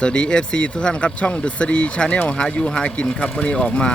สวัสดี FC ทุกท่านครับ ช่องดุษฎีชาแนลหาอยู่หากินครับวันนี้ออกมา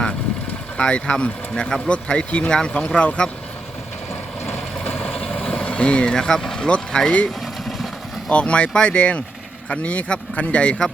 ถ่ายทำนะครับ รถไถทีมงานของเราครับ นี่นะครับ รถไถออกใหม่ป้ายแดง คันนี้ครับ คันใหญ่ครับ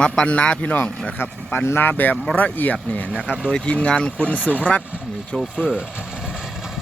มาปั่นนาพี่น้องนะครับ ปั่นนาแบบละเอียดนี่นะครับ โดยทีมงานคุณสุรัตน์นี่โชเฟอร์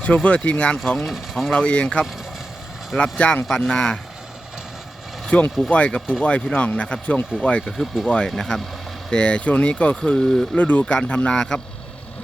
โชเฟอร์ทีมงานของของเราเองครับ รับจ้างปั่นนา ช่วงปลูกอ้อยกับปลูกอ้อยพี่น้องนะครับ ช่วงปลูกอ้อยก็คือปลูกอ้อยนะครับ แต่ช่วงนี้ก็คือฤดูการทำนาครับ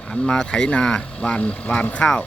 หันมาไถนาหวานหวานข้าว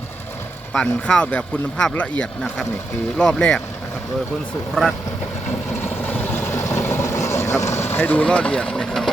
ปั่นข้าวแบบคุณภาพละเอียดนะครับนี่คือรอบแรกนะครับโดยคุณสุรัตน์ครับให้ดูรอบละเอียดนะครับ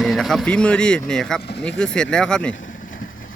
นี่นะครับฝีมือดีนี่ครับนี่คือเสร็จแล้วครับนี่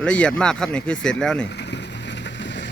ละเอียดมากครับนี่คือเสร็จแล้วนี่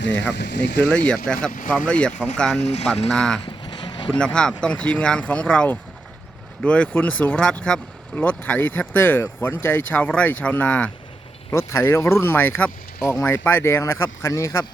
นี่ครับนี่คือละเอียดนะครับ ความละเอียดของการปั่นนา คุณภาพต้องทีมงานของเรา โดยคุณสุรัตน์ครับ รถไถแท็กเตอร์ ขวัญใจชาวไร่ชาวนา รถไถรุ่นใหม่ครับ ออกใหม่ป้ายแดงนะครับคันนี้ครับ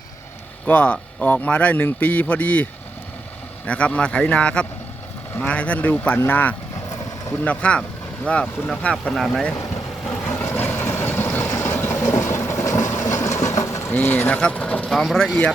ก็ออกมาได้หนึ่งปีพอดีนะครับมาไถนาครับ มาให้ท่านดูปั่นนา คุณภาพว่าคุณภาพขนาดไหนนี่นะครับความละเอียด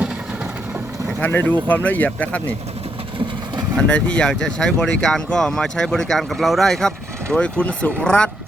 ให้ท่านได้ดูความละเอียดนะครับนี่ อันใดที่อยากจะใช้บริการก็มาใช้บริการกับเราได้ครับ โดยคุณสุรัตน์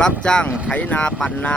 รับจ้างไถนาปั่นนา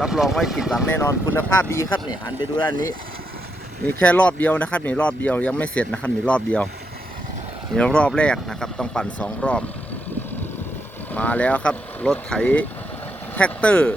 รับรองไม่ผิดหวังแน่นอนคุณภาพดีครับนี่หันไปดูด้านนี้มีแค่รอบเดียวนะครับนี่รอบเดียวยังไม่เสร็จนะครับนี่รอบเดียวนี่รอบแรกนะครับ ต้องปั่นสองรอบ มาแล้วครับรถไถแท็กเตอร์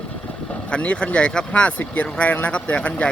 คันนี้คันใหญ่ครับ 57 แรงนะครับ แต่คันใหญ่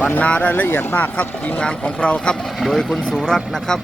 ปันนาได้ละเอียดมากครับทีมงานของเราครับ โดยคุณสุรัตน์นะครับ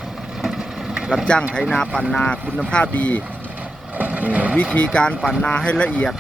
รับจ้างไถนาปันนาคุณภาพดีวิธีการปันนาให้ละเอียด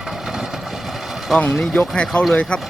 ต้องนี่ยกให้เขาเลยครับ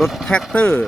รถแท็กเตอร์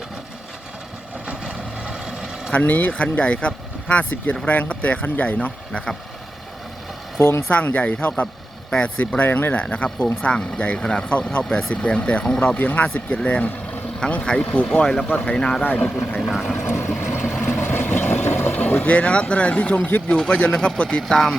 คันนี้คันใหญ่ครับ 57 แรงครับแต่คันใหญ่เนาะนะครับ โครงสร้างใหญ่เท่ากับ 80 แรงนี่แหละนะครับ โครงสร้างใหญ่ขนาดเท่าเท่า 80 แรงแต่ของเราเพียง 57 แรง ทั้งไถปลูกอ้อยแล้วก็ไถนาได้มีคุณไถนาครับโอเคนะครับท่านใดที่ชมคลิปอยู่ก็อย่าลืมครับกดติดตาม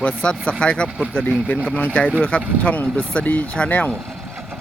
กดซับสไครต์ครับกดกระดิ่งเป็นกำลังใจด้วยครับ ช่องดุษฎีชาแนล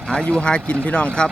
หาอยู่หากินพี่น้องครับ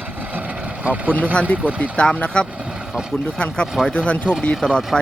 ขอบคุณทุกท่านที่กดติดตามนะครับ ขอบคุณทุกท่านครับขอให้ทุกท่านโชคดีตลอดไป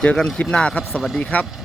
เจอกันคลิปหน้าครับ สวัสดีครับ